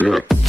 Yeah.